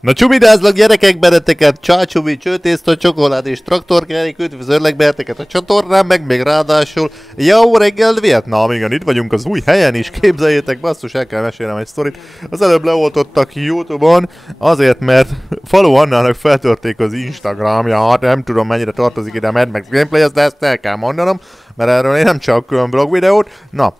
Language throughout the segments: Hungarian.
Na csubidázlak gyerekek benneteket, csácsubi, csőtészta, csokolád és traktorkerék, üdvözöllek benneteket a csatornán, meg még ráadásul jó reggel Vietnám, igen, itt vagyunk az új helyen is, képzeljétek, basszus, el kell mesélnem egy sztorit. Az előbb leoltottak Youtube-on, azért, mert Falu Annának feltörték az Instagramját, nem tudom mennyire tartozik ide a Mad Max Gameplay, de ezt el kell mondanom, mert erről én nem csak külön blog videót. Na,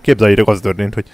képzeljétek, az történt, hogy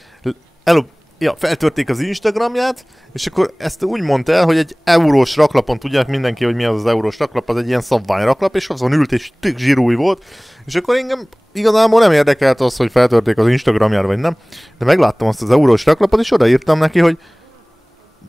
előbb ja, feltörték az Instagramját, és akkor ezt úgy mondta el, hogy egy eurós raklapon, tudják mindenki, hogy mi az az eurós raklap, az egy ilyen szabványraklap, és azon ült, és tök zsírúj volt, és akkor engem igazából nem érdekelt az, hogy feltörték az Instagramjára, vagy nem, de megláttam azt az eurós raklapot, és odaírtam neki, hogy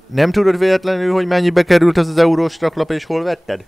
nem tudod véletlenül, hogy mennyibe került ez az eurós raklap, és hol vetted?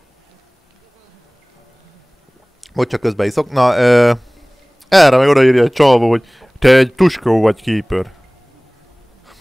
Hogy csak közben iszok. Na, ö, erre meg odaírja egy csalvó, hogy te egy tuskó vagy keeper.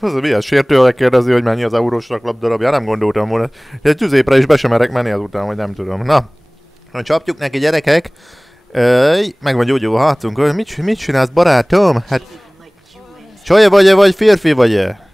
Ez a milyen sértő, kérdezi, hogy mennyi az eurós raklap darabja. Nem gondoltam volna. Egy tüzépre is be sem merek menni azután, vagy nem tudom. Na, na csapjuk neki gyerekek. Öj, meg van gyógyulva hátunk. Mit, mit csinálsz barátom? Hát csaja vagy-e, vagy férfi vagy-e?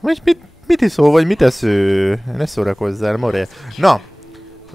Mit, mit, mit iszol, vagy mit esző? Ne szórakozzál, more. Na,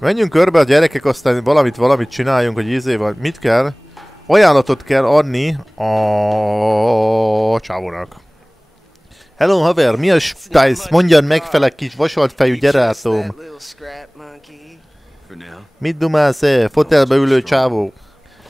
menjünk körbe a gyerekek, aztán valamit, valamit csináljunk, hogy izé van. Mit kell? Ajánlatot kell adni a csávónak. Hello haver, mi a stájsz? Mondjad megfelek kis vasalt fejű gyerátom. Mit dumálsz -e? Fotelbe ülő csávó.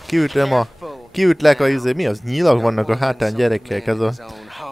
Kiütlem a... Kiütlek a izé... Mi az? Nyilak vannak a hátán gyerekek. Ez a...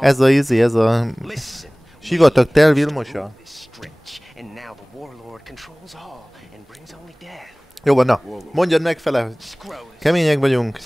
Ez a izé, ez a... Sivatag tel Vilmosa. Jó van, na. Mondjad megfele. Kemények vagyunk.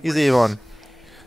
Izé van.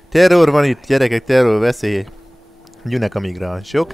Terror van itt, gyerekek, terror, veszély. Jönnek a migránsok.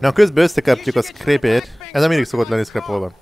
Na, közben összekapjuk a scrapét. Ez mindig szokott lenni scrapolva.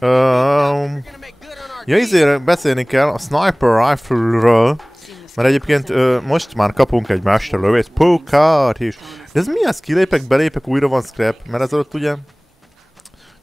Um, ja, izére beszélni kell a sniper rifle-ről. Mert egyébként uh, most már kapunk egy mesterlövész pókát is. De ez mi az? Kilépek, belépek, újra van scrap? Mert ez alatt ugye...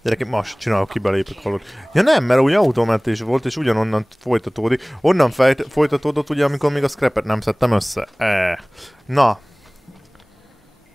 Gyerekek, most csinálok ki, belépek halott. Ja nem, mert ugye automentés volt, és ugyanonnan folytatódik. Onnan folytatódott ugye, amikor még a scrapet nem szedtem össze. Eh. Na,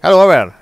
Hello, haver!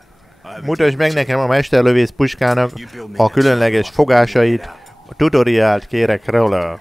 Mutasd meg nekem a mesterlövész puskának a különleges fogásait. A tutoriált kérek róla.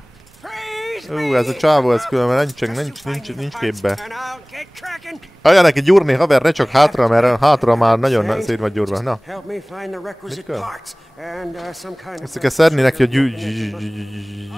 Ú, ez a csávó, ez különben nincs, nincs, nincs, nincs képbe. Ajja neki gyúrni, haver, ne csak hátra, mert hátra már nagyon szét vagy gyúrva. Na. Mit kell? Össze kell szedni neki a gyű...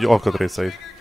alkatrészeit.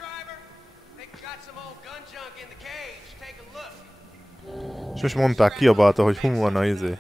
Most mondták, kiabálta, hogy hum van a izé.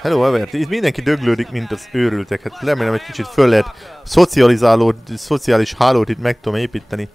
Hello, Evert. Itt mindenki döglődik, mint az őrültek. Hát remélem egy kicsit föl lehet szocializáló, szociális hálót itt meg tudom építeni.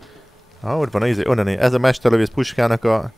Ah, ott van a izé, onnan Ez a mesterlövész puskának a...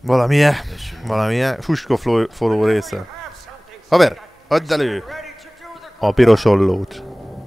Valamilyen, valamilyen fuskafoló része. Haver, add elő! A piros ollót.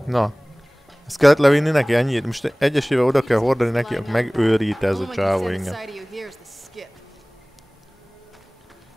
Na. Ezt kellett levinni neki ennyit? Most egyesével oda kell hordani neki, megőrít ez a csávó engem.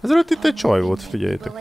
Ezelőtt itt egy csaj volt, figyeljétek.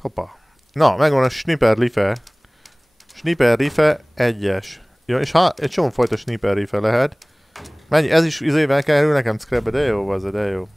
Hoppa. Na, megvan a Sniper Rife. Sniper Rife egyes. Ja, és ha egy csomó fajta Sniper Rife lehet. Mennyi, ez is izével kerül nekem scrapbe, de jó az, de jó.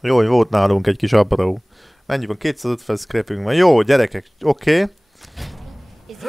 Jó, hogy volt nálunk egy kis apró. Mennyi van? 250 scrapünk van. Jó, gyerekek, oké. Okay.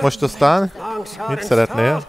Most aztán, mit szeretnél?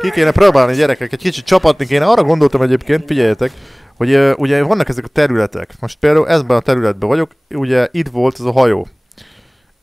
Ki kéne próbálni gyerekek, egy kicsit csapatni kéne. Arra gondoltam egyébként, figyeljetek, hogy ugye vannak ezek a területek. Most például ezben a területben vagyok, ugye itt volt ez a hajó.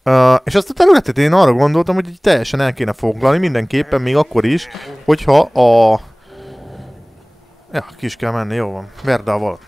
Uh, és azt a területet én arra gondoltam, hogy így teljesen el kéne foglalni, mindenképpen, még akkor is, hogyha a... Ja, ki kell menni, jó van. Verdával.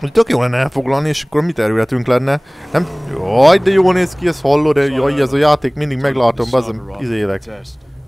Hogy tök jó lenne elfoglalni, és akkor mi területünk lenne. Nem... Jaj, de jól néz ki, ez hallod, jaj, ez a játék mindig meglátom, bazzem, izélek.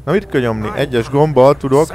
Na mit kell nyomni? Egyes gombbal tudok.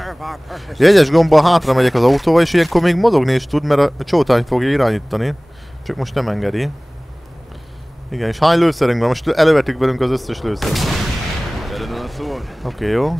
Egyes gombbal hátra megyek az autóval, és ilyenkor még mozogni is tud, mert a csótány fogja irányítani. Csak most nem engedi. Igen, és hány lőszerünk van? Most elővettük velünk az összes lőszer. Oké, okay, jó.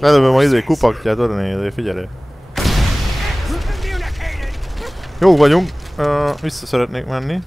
Előbb ma izé kupakját oda nézni, figyelj. Jó vagyunk. Uh, vissza szeretnék menni.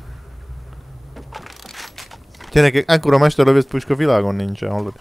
Gyerekek, ekkora mesterlövész puska világon nincsen, hallod?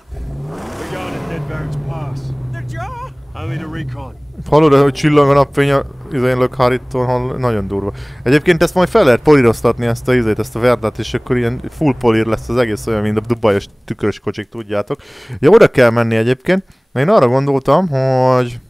Hallod, hogy csillag a napfény a izén hall nagyon durva. Egyébként ezt majd fel lehet políroztatni ezt a izét, ezt a verdát, és akkor ilyen full polír lesz az egész olyan, mint a dubajos tükrös kocsik, tudjátok. Ja, oda kell menni egyébként, mert én arra gondoltam, hogy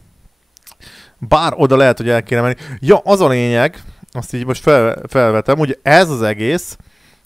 bár oda lehet, hogy el kéne menni. Ja, az a lényeg, azt így most fel, felvetem, hogy ez az egész,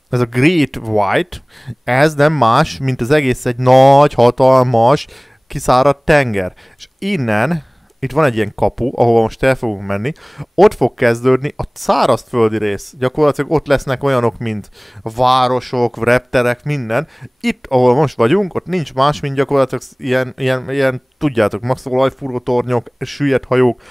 ez a Great White, ez nem más, mint az egész egy nagy, hatalmas, kiszáradt tenger. És innen, itt van egy ilyen kapu, ahova most el fogunk menni, ott fog kezdődni a szárazföldi rész. Gyakorlatilag ott lesznek olyanok, mint városok, repterek, minden. Itt, ahol most vagyunk, ott nincs más, mint gyakorlatilag ilyen, ilyen, ilyen tudjátok, max olajfúró tornyok, süllyedt hajók,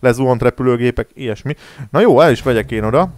lezuhant repülőgépek, ilyesmi. Na jó, el is megyek én oda.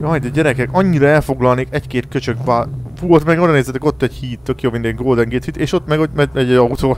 Jaj, de gyerekek, annyira elfoglalnék egy-két köcsök bár... Fú, ott meg oda nézzetek, ott egy híd, tök jó, minden Golden Gate híd, és ott meg ott megy egy autó.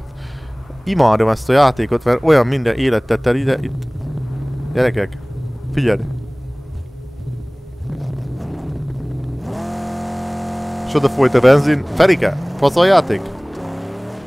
Imádom ezt a játékot, mert olyan minden életet teli, de itt... Gyerekek, figyelj! És oda folyt a benzin. Ferike, fasz a játék?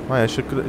Várj, és akkor...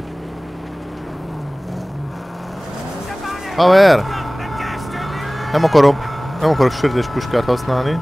Haver! Nem akarom, nem akarok sördés puskát használni.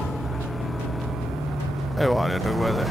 Jó, várjatok vele.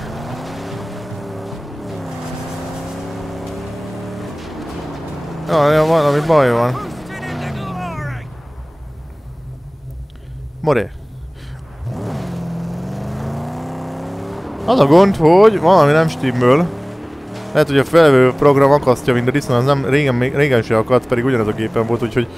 Ja, ja, valami baj van. Moré. Az a gond, hogy valami nem stimmel. Lehet, hogy a felvő program akasztja minden disznó, az nem régen, régen se akadt, pedig ugyanaz a gépen volt, úgyhogy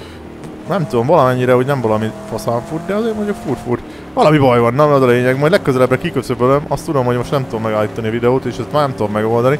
nem tudom, valamennyire, hogy nem valami faszán fut, de azért mondjuk fut fut. Valami baj van, nem az a lényeg, majd legközelebbre kiköszöbölöm, azt tudom, hogy most nem tudom megállítani a videót, és ezt már nem tudom megoldani.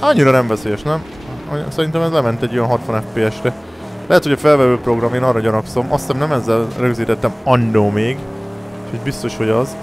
Annyira nem veszélyes, nem? Szerintem ez lement egy olyan 60 FPS-re. Lehet, hogy a felvevő program, én arra gyanakszom. Azt hiszem nem ezzel rögzítettem annó még. Úgyhogy biztos, hogy az.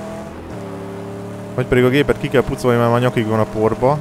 Vagy pedig a gépet ki kell pucolni, mert már nyakig van a porba.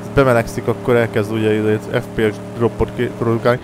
Ez bemelegszik, akkor elkezd ugye FPS droppot produkálni.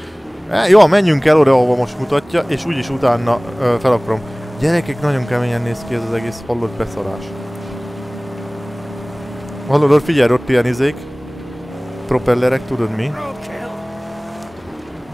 E, jó, menjünk el oda, ahova most mutatja, és úgyis utána ö, fel akarom. Gyerekek, nagyon keményen néz ki ez az egész hallott beszarás. Hallod, ott figyelj, ott ilyen izék. Propellerek, tudod mi?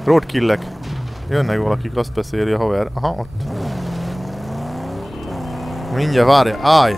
Roadkillek. Jönnek valakik, azt beszéli a haver. Aha, ott. Mindjárt, várja, állj!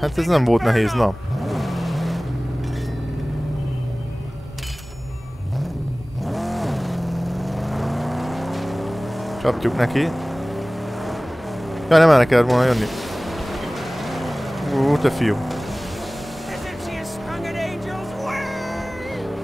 Hát ez nem volt nehéz, na. Csapjuk neki. Ja, nem erre kellett volna jönni. Ú, te fiú.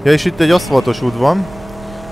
Ja, és itt egy aszfaltos út van.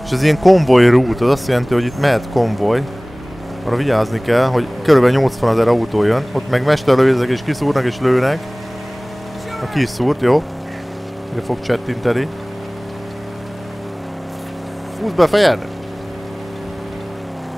És ez ilyen konvoj rút, az azt jelenti, hogy itt mehet konvoj. Arra vigyázni kell, hogy körülbelül 80 ezer autó jön. Ott meg mesterlövézek és kiszúrnak és lőnek. A kiszúrt, jó. Ide fog csettinteni. Fúzd be fejed!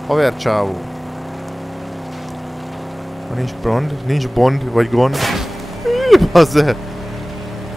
Haver csávó. Ha nincs bond, nincs bond, vagy gond. Bazze!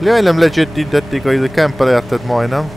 Jaj, nem lecsettintették a kemperertet majdnem.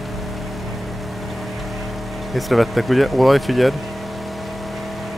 Észrevettek ugye, olaj, figyeld.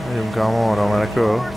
Megyünk ám arra, öl.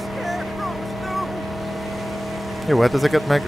Jó, hát ezeket meg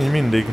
így mindig.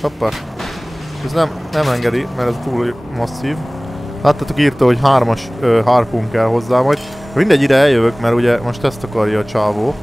Hoppá. Ez nem, nem engedi, mert ez túl masszív. Láttatok írta, hogy hármas ö, harpun kell hozzá majd. Mindegy, ide eljövök, mert ugye most ezt akarja a csávó.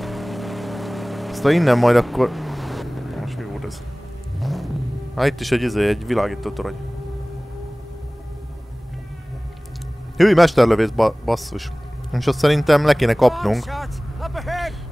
Aztán innen majd akkor... Most mi volt ez? Hát itt is egy izé, egy világító torony. Hű, mesterlövész ba basszus. És azt szerintem le kéne kapnunk.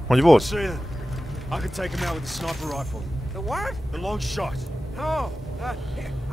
Hogy volt?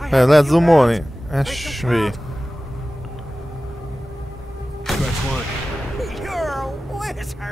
El lehet zoomolni? SV.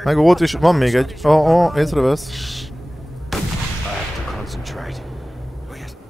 Meg volt is, van még egy. Ó, oh, oh, észrevesz.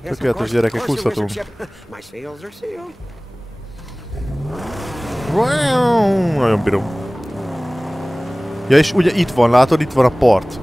Tökéletes gyerekek, húzhatunk. Wow, nagyon bírom. Ja és ugye itt van, látod, itt van a part.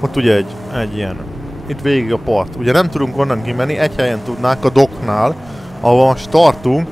Ott ugye egy, egy ilyen. Itt végig a part. Ugye nem tudunk onnan kimenni, egy helyen tudnánk a doknál, ahol most tartunk,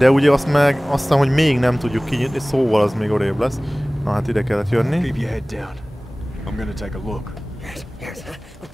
de ugye azt meg, azt hiszem, hogy még nem tudjuk kinyitni, szóval az még odébb lesz. Na hát ide kellett jönni. Keep your head down. I'm gonna take a look. Yes, yes.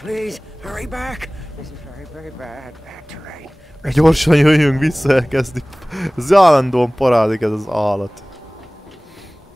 Please, hurry back. This is very, very bad, bad terrain. Gyorsan jöjjünk vissza, elkezdi. Ez állandóan parádik ez az állat.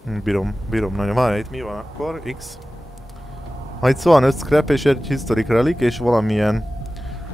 Hm, Bírom, bírom nagyon. Várj, itt mi van akkor? X. Ha itt szóval 5 scrap és egy historic relic és valamilyen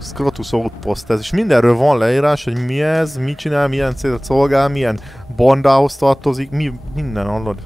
Scrotus Outpost ez, és mindenről van leírás, hogy mi ez, mit csinál, milyen célt szolgál, milyen bandához tartozik, mi, minden hallod.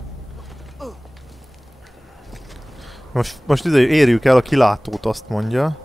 Most, most ide érjük el a kilátót, azt mondja.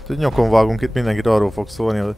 Úgyhogy nyakon vágunk itt, mindenkit arról fog szólni a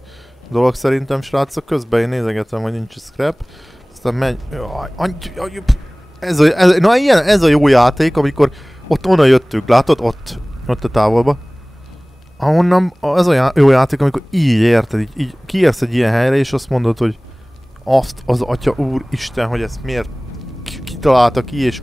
dolog szerintem, srácok. Közben én nézegetem, hogy nincs scrap. Aztán megy... Jaj, ez a, ez, na ilyen, ez a jó játék, amikor ott onnan jöttünk, látod? Ott, ott a távolba. Ahonnan az já- jó játék, amikor így érted, így, így kiérsz egy ilyen helyre, és azt mondod, hogy azt az atya úr Isten, hogy ezt miért ki- kitalálta ki, és,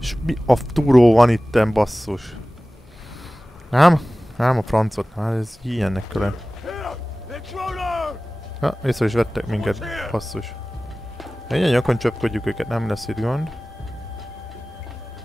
és mi a túró van itten, basszus. Nem? Nem a francot, hát ez ilyennek köle. Ja, észre is vettek minket, basszus. Ilyen nyakon csöpködjük őket, nem lesz itt gond.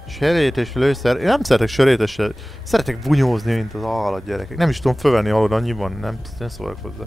Serét és lőszer. Én nem szeretek sörétes Szeretek bunyózni, mint az állat gyerekek. Nem is tudom fölvenni alól annyiban, nem, nem szólok hozzá.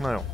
Na jó.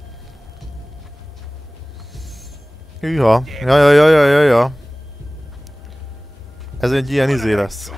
Hűha. Ja, ja, ja, ja, ja, ja. Ez egy ilyen izé lesz.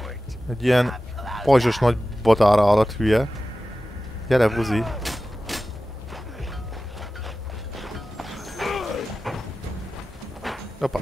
Egy ilyen pajzsos nagy batára alatt hülye. Gyere, buzi. Opa.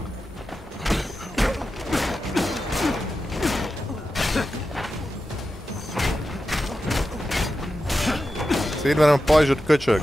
Szétverem a pajzsot, köcsög.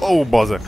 Ó, oh, bazek.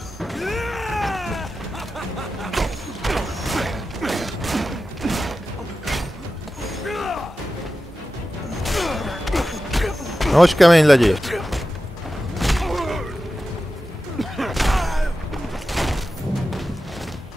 Most kemény legyél.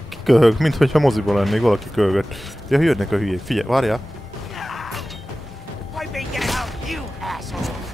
Kiköhög, mint hogyha moziban lennék, valaki köhögött. Ja, jönnek a hülyék. Figyelj, várjál.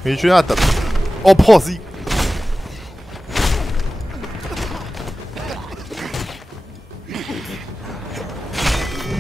Mi csináltad? A bazi!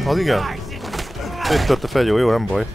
Az igen. Széttört a fegyó, jó, nem baj.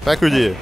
Feküdjél!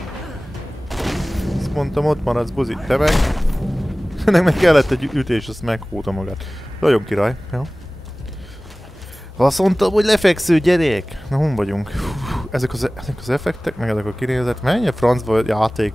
Azt mondtam, ott maradsz, buzi. Te meg? Ennek meg kellett egy ütés, azt meghúta magát. Nagyon király, jó. Azt mondtam, hogy lefeksző gyerek! Na, hon vagyunk? Hú, ezek, az, ezek az effektek, meg ezek a kinézet, menj a francba játék.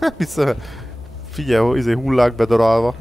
Vissza, figyelj, izé hullák bedarálva.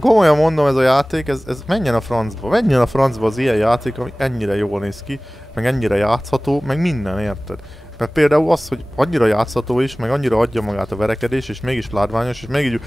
Komolyan mondom, ez a játék, ez, ez menjen a francba. Menjen a francba az ilyen játék, ami ennyire jól néz ki, meg ennyire játszható, meg minden, érted? Mert például az, hogy annyira játszható is, meg annyira adja magát a verekedés, és mégis látványos, és mégis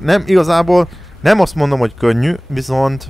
nem igazából, nem azt mondom, hogy könnyű, viszont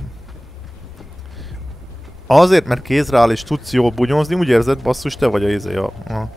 Azért, mert kézre áll és tudsz jól bunyózni, úgy érzed, basszus, te vagy a izé a... a...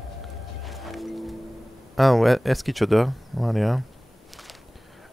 Ó, e ez kicsoda? Várjál.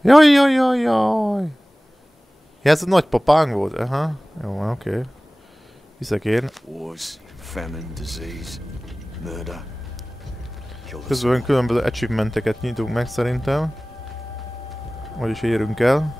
Jaj, jaj, jaj, jaj. Ja, ez a nagypapánk volt, aha. Jó oké. Okay. Hiszek én. Közben különböző achievementeket nyitunk meg szerintem. Vagyis érünk el.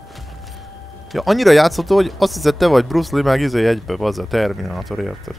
Ja, annyira játszható, hogy azt hiszed te vagy Bruce Lee meg izé egybe, az a Terminátor, érted?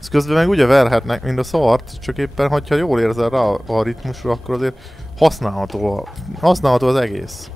Ez közben meg ugye verhetnek, mint a szart, csak éppen, hogyha jól érzel rá a ritmusra, akkor azért használható, a, használható az egész.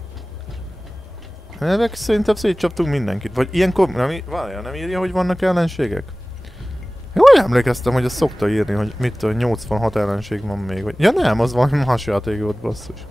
Ezek szerintem szétcsaptunk mindenkit. Vagy ilyenkor, nem, várjál, nem írja, hogy vannak ellenségek? Jól emlékeztem, hogy azt szokta írni, hogy mit tudom, 86 ellenség van még. Vagy... Ja nem, az valami más játék volt, basszus.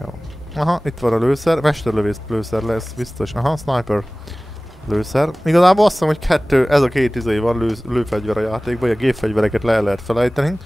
Jó. Aha, itt van a lőszer, mesterlövész lőszer lesz, biztos. Aha, sniper lőszer. Igazából azt hiszem, hogy kettő, ez a két izé van lő, lőfegyver a játékban, a gépfegyvereket le lehet felejteni.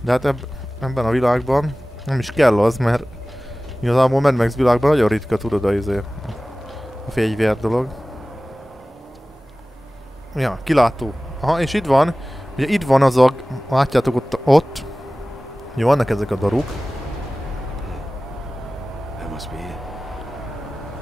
De hát eb, ebben a világban nem is kell az, mert igazából Mad Max világban nagyon ritka tudod a izé. A fegyver dolog. Ja, kilátó. Aha, és itt van, ugye itt van az a, látjátok ott, ott. Jó, vannak ezek a daruk.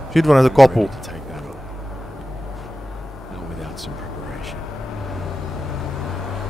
És itt van ez a kapu.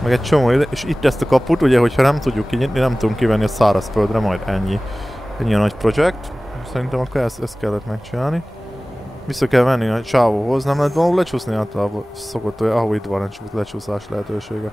Meg egy csomó, ide- és itt ezt a kaput, ugye, hogyha nem tudjuk kinyitni, nem tudunk kivenni a szárazföldre, majd ennyi. Ennyi a nagy projekt. Szerintem akkor ezt, ezt kellett megcsinálni. Vissza kell venni a csávóhoz, nem lehet valahol lecsúszni általában szokott olyan, ahol itt van egy csú- lecsúszás lehetősége.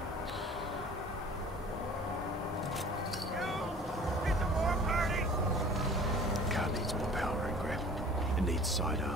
need side armor and a grill.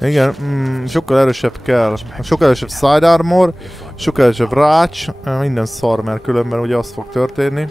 Igen, mm, sokkal erősebb kell. Sokkal erősebb side armor, sokkal erősebb rács, minden szar, mert különben ugye az fog történni,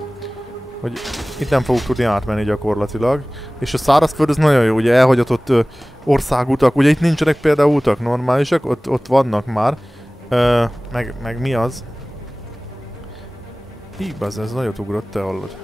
hogy itt nem fogunk tudni átmenni gyakorlatilag. És a szárazföld az nagyon jó, ugye elhagyott ott ö, országutak, ugye itt nincsenek például utak normálisak, ott, ott vannak már. Ö, meg, meg mi az? Igaz, ez nagyot ugrott, te hallod.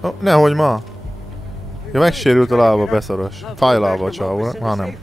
Oh, nehogy ma! Ja, megsérült a lába, beszaros. Fáj lába a csávónak, már nem.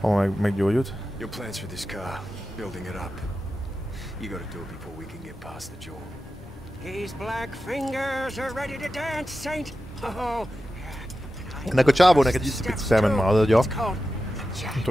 Ha meg, meggyógyult. Your plans for this car, building it up. You gotta do it before we can get past the jaw. His black fingers are ready to dance, Saint. Oh. Ennek a csávónak egy icipicit elment már az agya.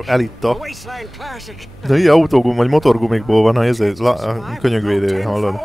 Elitta. De ilyen autógum vagy motorgumikból van, ha ez egy la- a könyögvédő, hallod?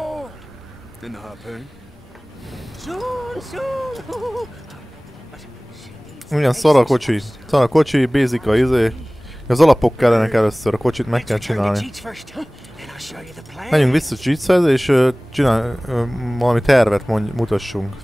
Ugyan szar a kocsi. Szar a kocsi, basic a izé. Az alapok kellenek először, a kocsit meg kell csinálni. Menjünk vissza Cheatshez, és uh, csinál, uh, valami tervet mondj, mutassunk.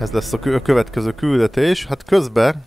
Ez lesz a, kö- a következő küldetés. Hát közben...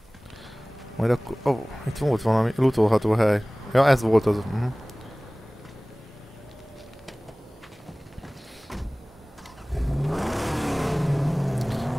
Majd akkor... Oh, itt volt valami lutolható hely. Ja, ez volt az. Uh-huh. Mi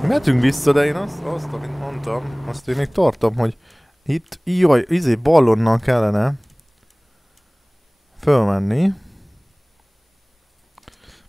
mehetünk vissza, de én azt, azt, amit mondtam, azt én még tartom, hogy itt, jaj, izé ballonnal kellene fölmenni.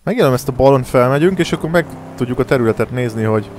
Megjelöm ezt a ballon felmegyünk, és akkor meg tudjuk a területet nézni, hogy,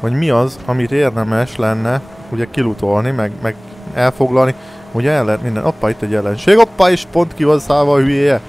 hogy mi az, amit érdemes lenne ugye kilutolni, meg, meg elfoglalni. Ugye el lehet minden... Oppa, itt egy ellenség. Oppa, és pont ki van szállva a hülyéje.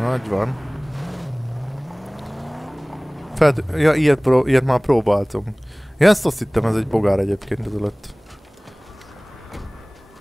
Nagy van. Fel, ja, ilyet, pró, ilyet már próbáltunk. Ja, ezt azt hittem, ez egy bogár egyébként ezelőtt.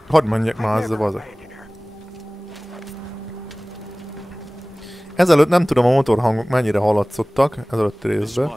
Hadd mondjak már ezzel az. Ezelőtt nem tudom a motorhangok mennyire hallatszottak, ezelőtti This részben.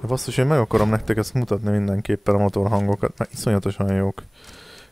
De basszus, én meg akarom nektek ezt mutatni mindenképpen a motorhangokat, mert iszonyatosan jók.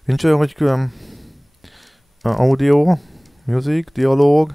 Nincs olyan, hogy külön audio, music, dialóg,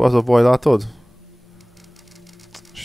az a baj, látod?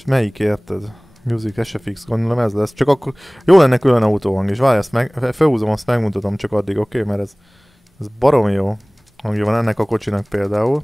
És melyik érted? Music, SFX, gondolom ez lesz. Csak akkor jó lenne külön autóhang is. Várj, ezt meg, fe- felhúzom, azt megmutatom csak addig, oké? Okay? Mert ez, ez barom jó hangja van ennek a kocsinak például.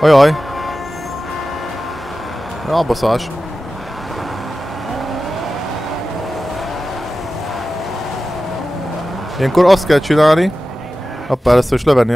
Ajaj! Ja, baszás. Ilyenkor azt kell csinálni. Hoppá, először is levenni.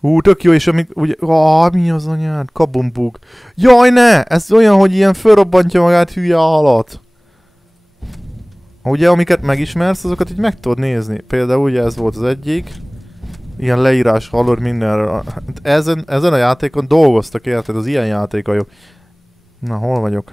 Hú, tök jó, és amíg ugye... Ah, mi az anyád? Kabumbug. Jaj, ne! Ez olyan, hogy ilyen fölrobbantja magát hülye állat. Ugye, amiket megismersz, azokat így meg tudod nézni. Például ugye ez volt az egyik. Ilyen leírás hallod mindenről. Hát Ezen, ezen a játékon dolgoztak, érted? Az ilyen játékajok. Na, hol vagyok?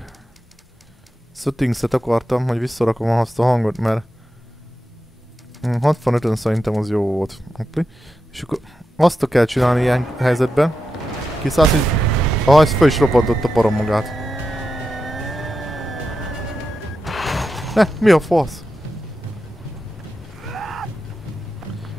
Settingset akartam, hogy visszarakom azt a hangot, mert... Hm, 65-ön szerintem az jó volt. És akkor azt kell csinálni ilyen helyzetben. Kiszállsz, hogy... Ah, ez föl is robbantott a barom magát. Ne, mi a fasz?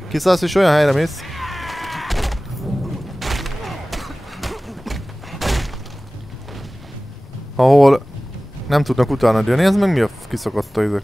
Kiszállsz és olyan helyre mész. Ahol nem tudnak utána jönni, ez meg mi a kiszakadt a izé?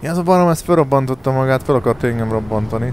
Ja, ez a barom, ez felrobbantotta magát, fel akart engem robbantani.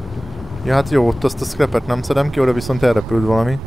Ja, hát jó, ott azt a scrapet nem szedem ki, oda viszont elrepült valami.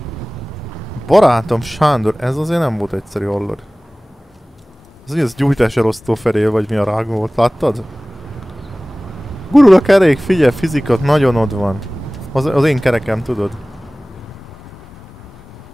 Barátom, Sándor, ez azért nem volt egyszerű, hallod? Ez mi az gyújtás elosztó felél, vagy mi a rágó volt, láttad? Gurul a kerék, figyelj, fizikat nagyon ott van. Az, az én kerekem, tudod.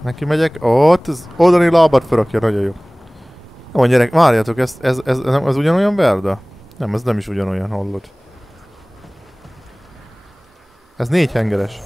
Neki megyek, ott, ez oldani lábat felrakja, nagyon jó. Jó, gyerek, várjatok, ez, ez, ez, ez, ez ugyanolyan Verda? Nem, ez nem is ugyanolyan, hallod. Ez négy hengeres.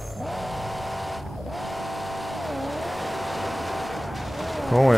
Ó,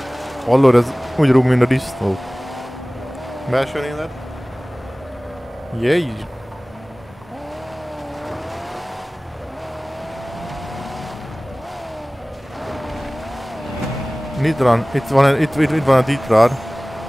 hallod, ez úgy rúg, mint a disznó. Belső élet. Jéj! Nitran, itt van, itt, itt, itt van a Ditrar.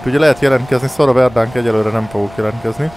Ugye lehet jelentkezni, szar a verdánk egyelőre nem fogok jelentkezni.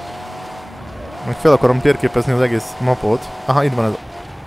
Meg fel akarom térképezni az egész mapot. Aha, itt van ez.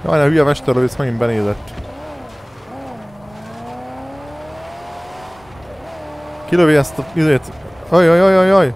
Jaj, a hülye mesterlősz megint benézett. Kilövi ezt a izét. Jaj, jaj, jaj, jaj, jaj.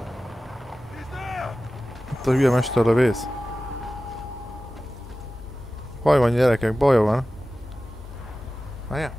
Itt a hülye mesterlövész. Baj van gyerekek, baj van. Várjál.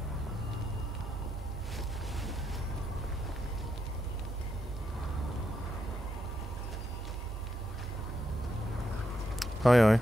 Ajaj.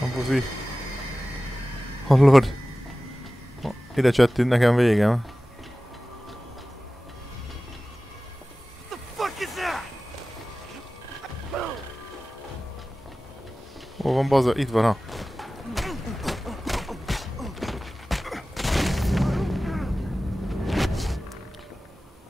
A buzi. Hallod? Ide csöttint nekem végem. Hol van baza? Itt van a.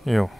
Jó.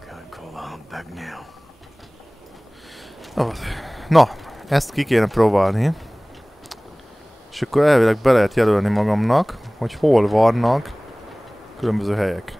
Can't call a humpback now. Na, Na, ezt ki kéne próbálni. És akkor elvileg be lehet jelölni magamnak, hogy hol vannak különböző helyek.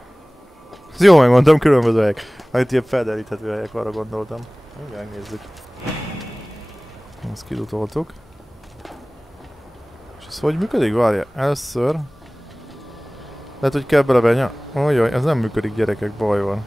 Ez jó megmondtam, különböző helyek. Hát ilyen felderíthető helyek, arra gondoltam. Igen, nézzük. Ezt kidutoltuk. És ez hogy működik? Várja, először... Lehet, hogy kell belevenya... Ojjaj, ez nem működik gyerekek, baj van.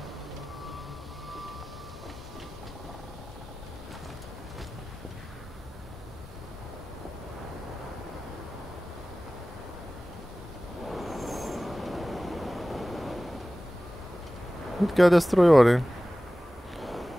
Kell destroyolni?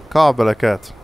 Kábeleket.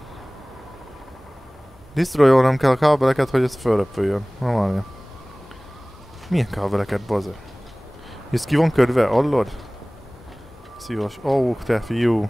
Destroyolnom kell a kábeleket, hogy ez fölrepüljön. Na várja. Milyen kábeleket, baze? Ez ki van körve, hallod? Szívas. Ó, oh, te fiú.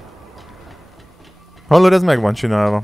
Hallod, ez meg van csinálva.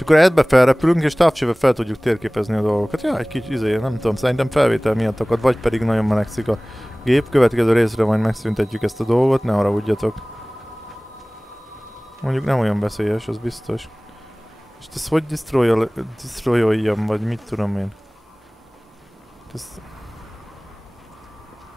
És akkor ebbe felrepülünk, és távcsővel fel tudjuk térképezni a dolgokat. Ja, egy kicsit izé, nem tudom, szerintem felvétel miatt akad, vagy pedig nagyon melegszik a gép. Következő részre majd megszüntetjük ezt a dolgot, ne arra udjatok. Mondjuk nem olyan veszélyes, az biztos. És ezt hogy destroyol, destroyoljam, vagy mit tudom én? Ez...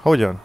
Hogyan?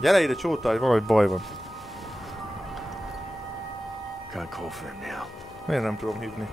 Gyere ide csótáj, valami baj van. For him now. Miért nem tudom hívni?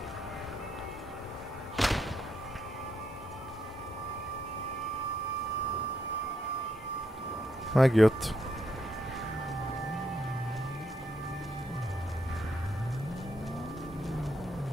Megjött.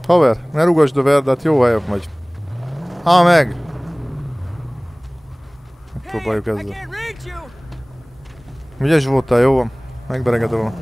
Haver, ne rugasd a verdát, jó helyen vagy. Á, meg! Megpróbáljuk ezzel. Ügyes voltál, jó van. Megberegedem a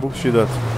buksidet.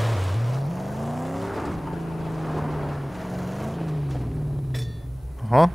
Aha.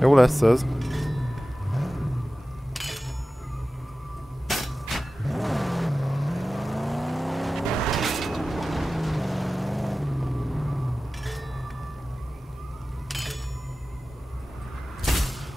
Jó lesz ez.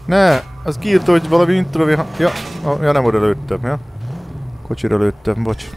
Ne! Az kiírta, hogy valami introvi... Ja, ja nem oda lőttem, ja? Kocsira lőttem, bocs.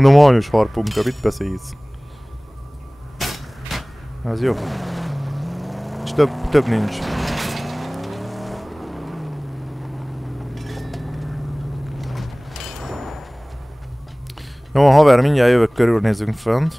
Mondom, hajnos harpunka, mit beszélsz? Az jó. És több, több nincs. Jó, haver, mindjárt jövök, körülnézünk fönt.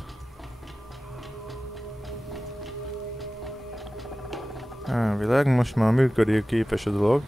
Elvileg, most már működik képes a dolog.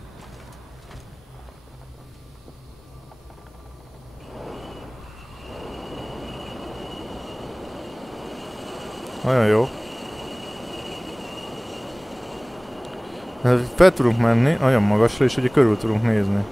Nagyon jó. Hát fel tudunk menni olyan magasra, és ugye körül tudunk nézni.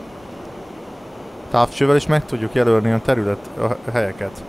Távcsővel is meg tudjuk jelölni a terület, a helyeket.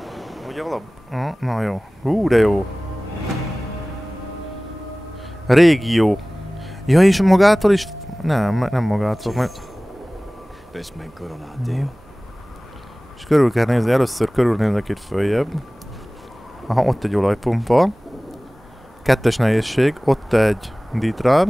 Ugye alap... Na, na jó. Hú, de jó. Régió. Ja, és magától is... Nem, nem magától, our deal. És körül kell nézni, először körülnézek itt följebb. Aha, ott egy olajpumpa. Kettes nehézség, ott egy ditrár.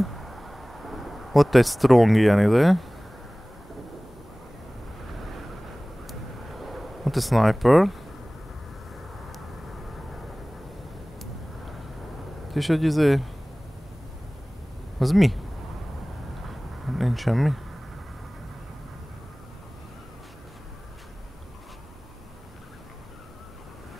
Ott egy strong ilyen izé. Ott egy sniper. És egy izé... Az mi? Nincs semmi.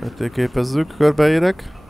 Feltérképezzük, körbeérek.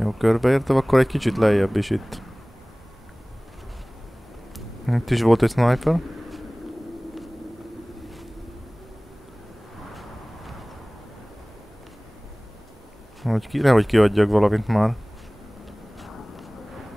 Jó, körbeértem, akkor egy kicsit lejjebb is itt. Itt is volt egy sniper. Hogy ki, nehogy kiadjak valamit már.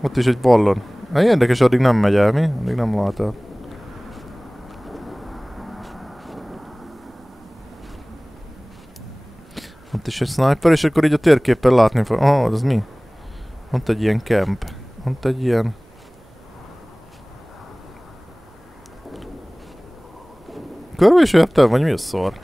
Ott is egy ballon. Hát érdekes, addig nem megy el, mi? Addig nem lát el. Ott is egy sniper, és akkor így a térképen látni fog. Ah, az mi? Ott egy ilyen camp. Ott egy ilyen... Körbe is értem, vagy mi a szar?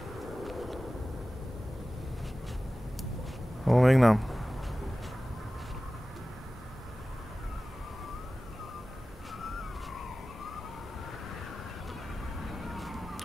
Ó, még nem.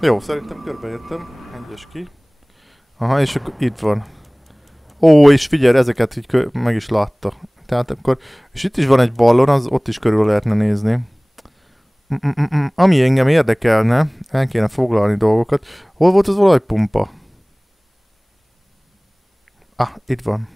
Jó, szerintem körbeértem. Egyes ki. Aha, és akkor itt van. Ó, és figyelj, ezeket így meg is látta. Tehát akkor... És itt is van egy ballon, az ott is körül lehetne nézni. Mm-mm-mm. Ami engem érdekelne, el kéne foglalni dolgokat. Hol volt az olajpumpa? Ah, itt van.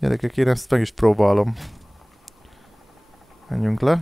Gyerekek, én ezt meg is próbálom. Menjünk le.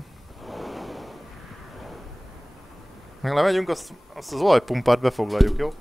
Meg lemegyünk, azt, azt az olajpumpát befoglaljuk, jó?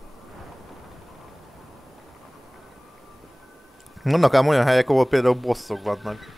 Vannak ám olyan helyek, ahol például bosszok vannak.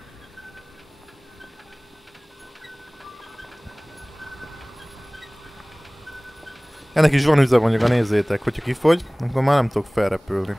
Ennek is van üzemanyaga, nézzétek, hogyha kifogy, akkor már nem tudok felrepülni.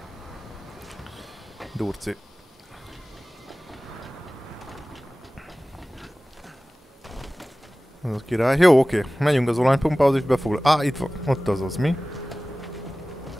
Durci. Ez a király. Jó, oké. Menjünk az olajpumpához és befoglal. Á, itt van. Ott az az, mi?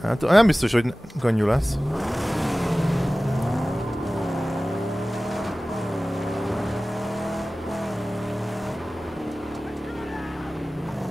Hát nem biztos, hogy könnyű lesz.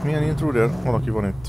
Milyen intruder? Valaki van itt.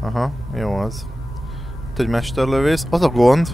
Aha, jó az. Itt egy mesterlövész. Az a gond,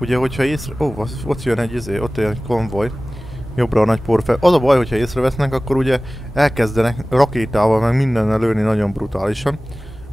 ugye, hogyha észre... Ó, oh, ott jön egy izé, ott jön egy konvoj. Jobbra a nagy porfel. Az a baj, hogyha észrevesznek, akkor ugye elkezdenek rakétával meg mindennel lőni nagyon brutálisan.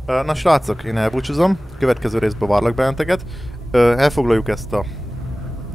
Na srácok, én elbúcsúzom. Következő részben várlak benneteket. Elfoglaljuk ezt a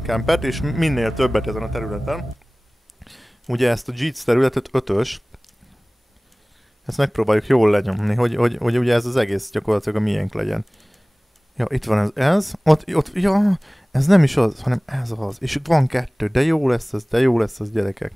kempet, és minél többet ezen a területen. Ugye ezt a JITS területet ötös, ezt megpróbáljuk jól lenyomni, hogy, hogy, hogy ugye ez az egész gyakorlatilag a miénk legyen. Ja, itt van ez, ez, ott, ott, ja, ez nem is az, hanem ez az. És itt van kettő, de jó lesz ez, de jó lesz ez gyerekek.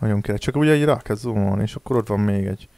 Nagyon király, csak ugye így rá kell zoomolni, és akkor ott van még egy.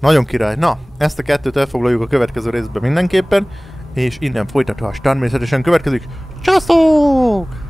Nagyon király. Na, ezt a kettőt elfoglaljuk a következő részben mindenképpen, és innen folytatás természetesen következik. Császok!